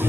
Give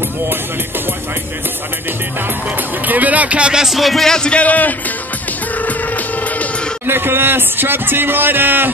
it up, Camp Bestival. Put your hands together. Nicholas, Trap Team Rider.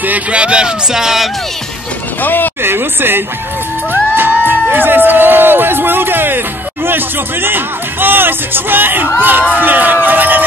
Big grab there from Sam. Oh, we'll see. Who's this? Oh, where's Will going? Will's dropping in. Oh, it's a train backflip.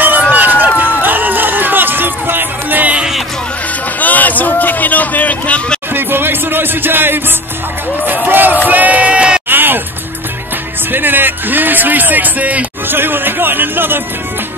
360. Show you what they got in another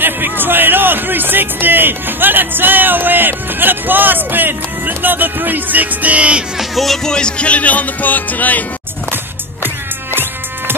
epic train. Oh, 360. And a tail whip. And a bar spin. And another 360. All the boys killing it on the park today.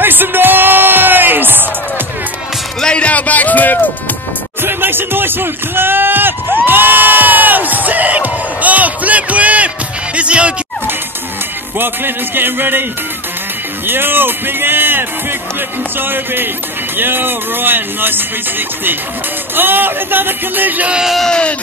Make some noise! Laid out backflip. So it makes a noise for him. Clap. Oh, sick. Oh, flip whip. Is he okay? Well, Clinton's getting ready. Yo, big air, big flip and Toby. Yo, Ryan, nice 360. Oh, another collision!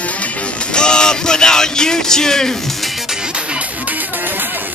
Oh, put that on YouTube!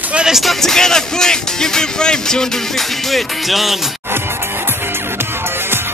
Right, they're stuck together, quick! Give me a frame, 250 quid, done.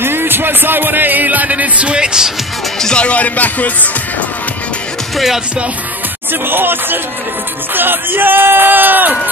Huge front side 180 landing in switch. Just like riding backwards. Pretty hard stuff. Some awesome stuff, yo!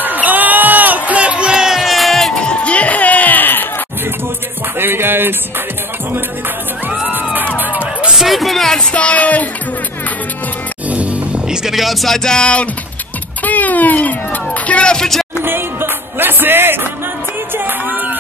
Here he goes. Superman style. He's gonna go upside down. Boom! Give it up for James. That's it.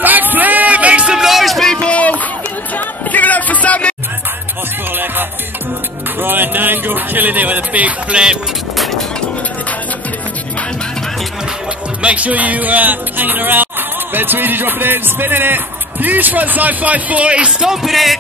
Backflip. Make some noise, people. Give it up for Sam. Hospital ever. Ryan Nangle killing it with a big flip. Make sure you uh, hanging around. Ben Tweedy dropping in, spinning it. Huge front side 540, stomping it.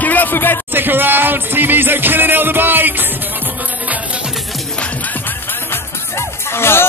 Give it up for Ben. Stick around. Team Ezo killing it on the bikes. Oh,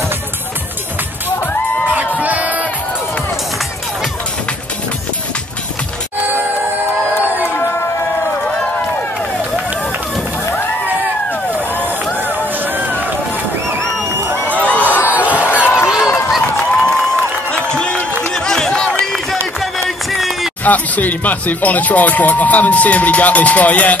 absolutely massive on a trial bike. I haven't seen anybody get this far yet.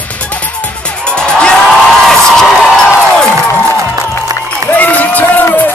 Ladies and gentlemen,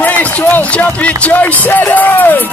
British Trials Champion Joe Seddon!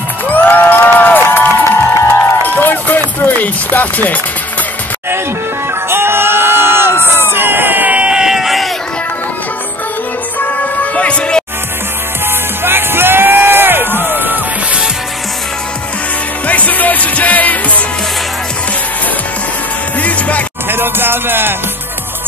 Nine foot three, static. Back. Head on down there.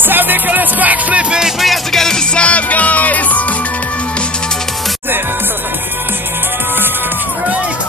Sam Nicholas backflipping. Put your hands together for Sam, guys!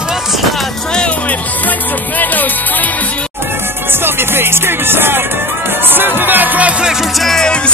What's that? Whip, straight to pedals. Stomp your feet, scream and shout. Superman front flip from James.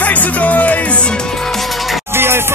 Make some noise. VO5.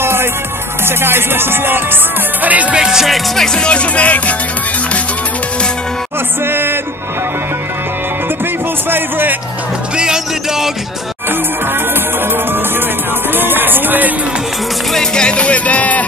Check out his luscious locks. And his big tricks. Make some noise for Mick. Listen. People's favourite. The underdog. Clint. Clint getting the whip there.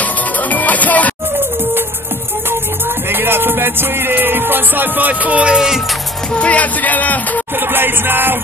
I told Big it up for Ben Tweedy. Front side 540. Put your together. Put the blades now.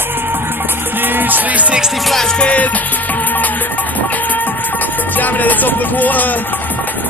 Huge 360 flat spin. Jamming at the top of the quarter.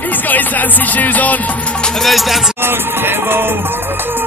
He's got his dancing shoes on. And those dancing on. Oh, get involved.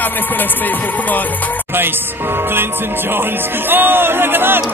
Give it up for people. Come on. Pace, Clinton Johns. Oh, look at that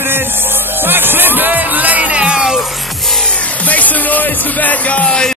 In. Back flipping, laying it out. Make some noise for Ben, guys.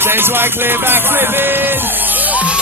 James Wycliffe back flipping.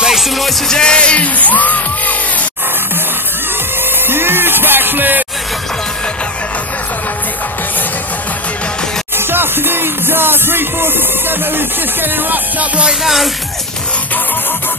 Make some noise for James. Huge backflip. Afternoon's uh, 340 together is just getting wrapped up right now.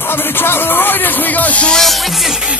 Having a chat with the riders, we got some real witness.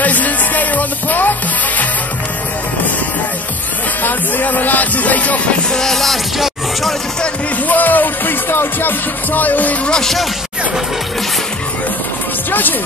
Resident skater on the park. And the other lads as they drop in for their last jump, trying to defend his world freestyle championship title in Russia. He's judging.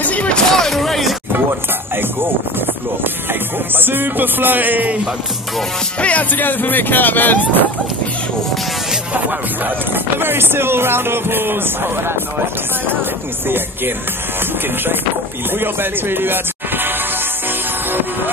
Is he retired already? water, I go with the flow. I go back Super floaty. back to. Put your together for Mick Kirkman. Off the show. Never worry about it. A very civil round of applause. All I know is- Let me say again. You can try and copy We got Ben Tweedy, man.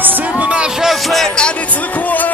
Superman front flip and into the quarter.